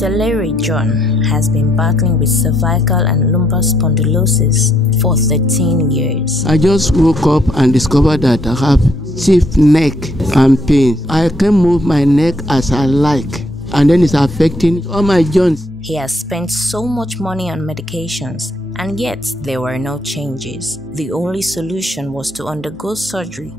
Mr. Larry John has been battling with cervical and lumbar spondylosis for 13 years. I just woke up and discovered that I have stiff neck and pain. I can move my neck as I like, and then it's affecting all my joints. He has spent so much money on medications, and yet there were no changes. The only solution was to undergo surgery,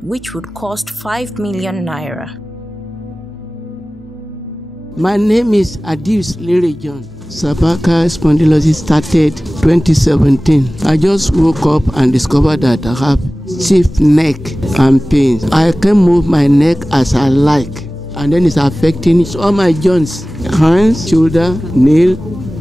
which would cost 5 million naira. My name is Adius Larry John. Cervical spondylosis started 2017. I just woke up and discovered that I have stiff neck and pain. I can move my neck as I like, and then it's affecting all my joints, hands, shoulder, nail,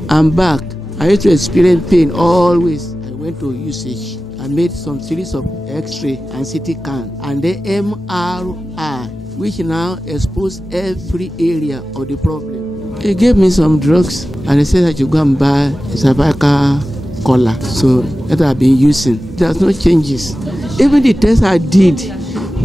and back. I used to experience pain always. I went to usage. I made some series of X-ray and CT scan, and the MRI which now expose every area of the problem. He gave me some drugs and he said I should go and buy a cervical collar. So that I've been using. There's no changes. Even the test I did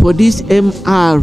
for this MR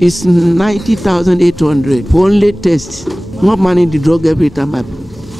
is 90,800 for only test. Not money the drug every time I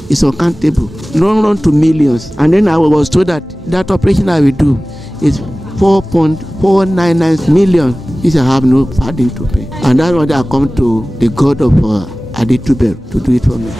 it's uncountable. Run run to millions. And then I was told that that operation I will do is 4.499 million if I have no funding to pay. And that's why I come to the God of uh, Adetuberu to do it for me.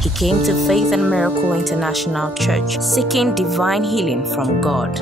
He came to Faith and Miracle International Church seeking divine healing from God.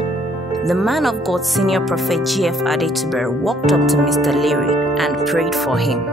The man of God, Senior Prophet GF Adetuberu, walked up to Mr. Leary and prayed for him.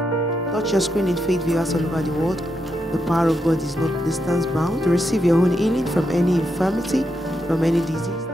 Touch your screen in faith viewers all over the world. The power of God is not distance bound to receive your own healing from any infirmity, from any disease.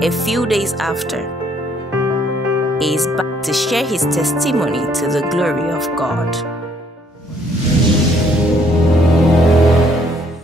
A few days after, he is back to share his testimony to the glory of God.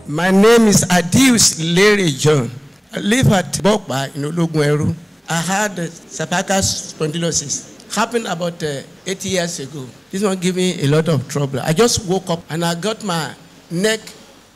My name is Adius Larry John. I live at Bokba in Ologun I had cervical spondylosis. Happened about uh, eight years ago. This one gave me a lot of trouble. I just woke up and I got my neck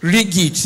rigid.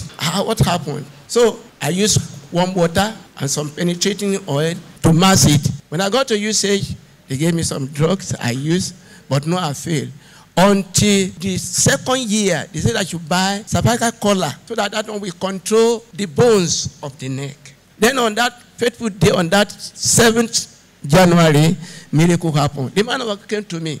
What happened? So I used warm water and some penetrating oil to mask it. When I got to usage, they gave me some drugs I used, but no avail. Until the second year, they said I should buy cervical collar so that that one will control the bones of the neck. Then on that fateful day, on that 7th January, miracle happened. The man of came to me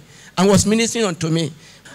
and was ministering unto me.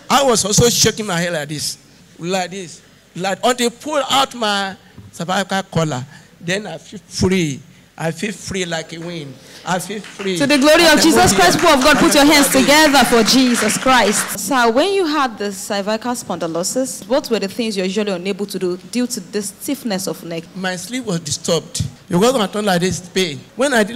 I was also shaking my head like this, like this, like until he pulled out my cervical collar. Then I feel free. I feel free like a wind. I feel free. To the glory of Jesus Christ, people of God, put your hands together for Jesus Christ. Sir, when you had the cervical spondylosis, what were the things you're usually unable to do due to the stiffness of neck? My sleep was disturbed. Because I turn like this, pain. When I did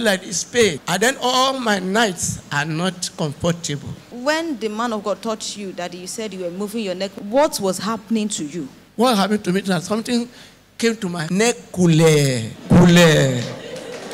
like this, pain. And then all my nights are not comfortable. When the man of God taught you that you said you were moving your neck, what was happening to you? What happened to me? That something came to my neck, kule, kule,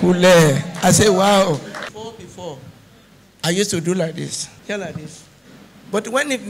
kule. I said, wow. Before, before, I used to do like this, here like this. But when, it,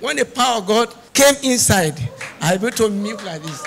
when the power of God came inside, I able to move like this.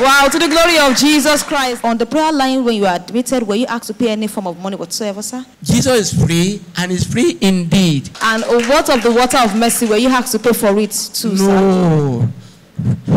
Wow, to the glory of Jesus Christ. On the prayer line, when you were admitted, were you asked to pay any form of money whatsoever, sir? Jesus is free and is free indeed. And oh, what of the water of mercy? where you have to pay for it too, sir? No,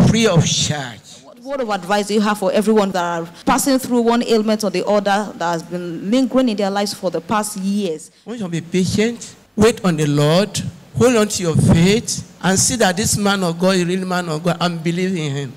free of charge. What word of advice do you have for everyone that are passing through one ailment or the other that has been lingering in their lives for the past years? When you be patient, wait on the Lord, hold on to your faith, and see that this man of God is really man of God and believe in him.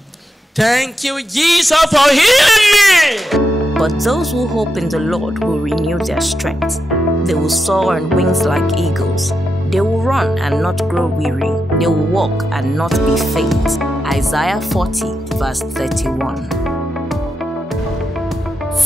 Thank you, Jesus, for healing me. But those who hope in the Lord will renew their strength. They will soar on wings like eagles. They will run and not grow weary. They will walk and not be faint. Isaiah 40, verse 31.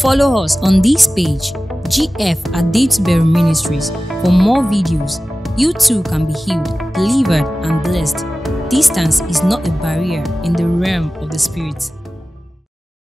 Follow us on this page, GF Adetuberu Ministries, for more videos. You too can be healed, delivered, and blessed. Distance is not a barrier in the realm of the Spirit.